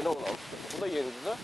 yeni olan. Bu da yeniydi de.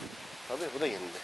Tabii bu da yeniydi.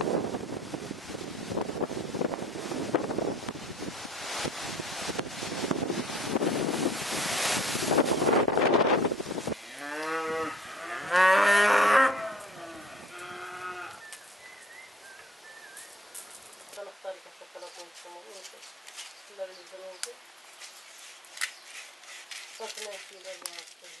кнопки нажал.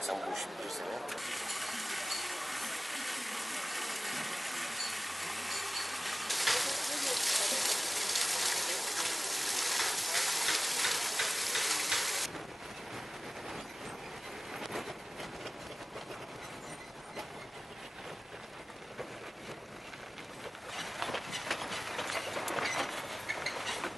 Ayarlar bu. Ne sen bu işi bilirsin ya.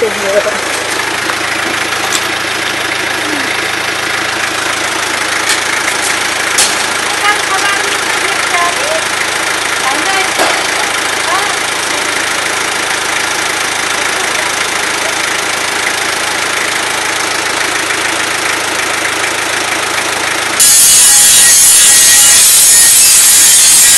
Senhor.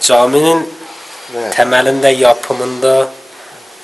Caminin Hə. təməlində, yapımında,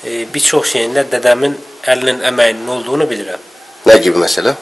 e, bir çox şeyində dədəmin əlinin əməyinin olduğunu bilirəm. Nə kimi məsələ?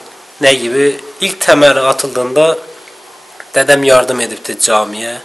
Nə kimi? İlk təməli atıldığında dədəm yardım edibdi camiyə.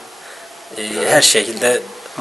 E, hə. Hər şəkildə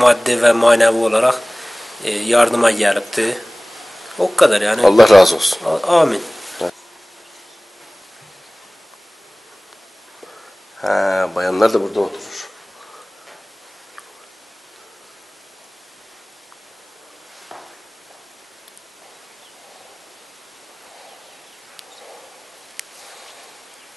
maddi və mənəvi olaraq e, yardıma gəlibdi. O qədər yəni. Allah razı olsun. A amin. Hə, hə bayanlar da burada oturur.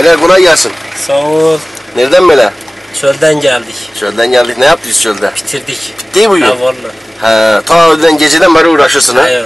Aylar kolay gelsin. Sağ ol. Nereden böyle? Çölden geldik. Çölden geldik. Ne yaptınız çölde? Bitirdik. Değil mi bugün? Ha valla. Ha, ta öden geceden beri uğraşırsın ha. Hayır.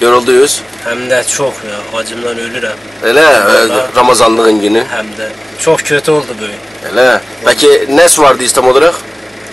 Yorulduyuz. Hem de çok ya. Acımdan ölürüm. Öyle Vallahi. e, Ramazanlığın günü. Hem de çok kötü oldu böyle. Öyle. Peki nes vardı İslam olarak?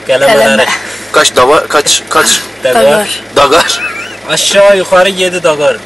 Gelemeleri. Geleme. Kaç dava, kaç kaç Dagar. Dagar. Aşağı yukarı 7 dagar.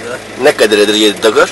Ne kadar eder 7 dagar?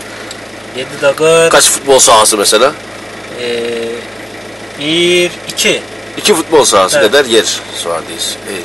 7 dagar. Kaç futbol sahası mesela? Ee, 1, 2. İki futbol sahası Evet. kadar yer suadıyız. İyi.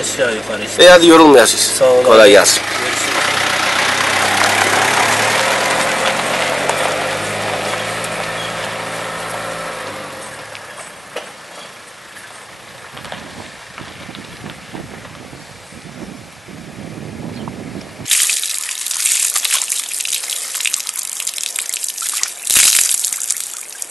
Aşağı yukarı işte. E hadi yorulmayasınız. Sağ olun. Kolay gelsin. Görüşürüz.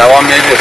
Devam ediyor.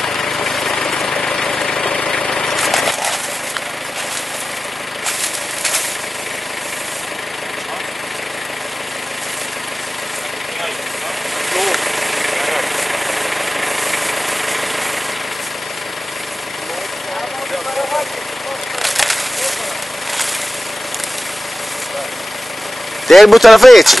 Değil bu tarafa geçin.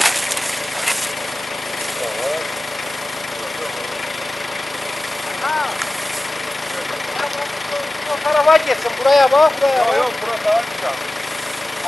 O tarafa geçsin buraya bak buraya. Yok yok bura daha güzel.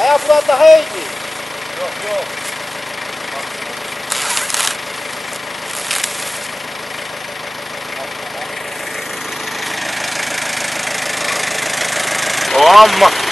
Aya bura daha iyiydi. O amma. Dur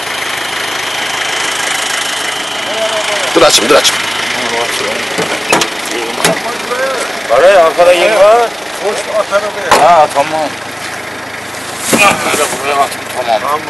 açım dur açım. Oraya arkada yer var. Hoş at arabaya. Ha tamam. Öyle buraya at. Tamam. Tamam.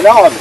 Öyle abi.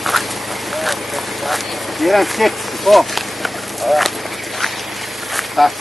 Yeren çek. O. Taksi.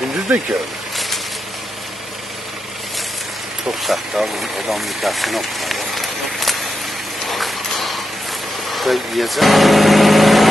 Gündüz de ki Çok sert abi. Adam nikahsını okumadı. Ve yiyeceğim.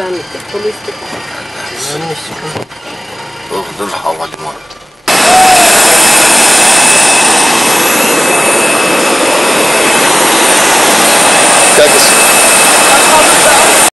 زاني كل يستكون زاني يستكون واخدون حوالي مرض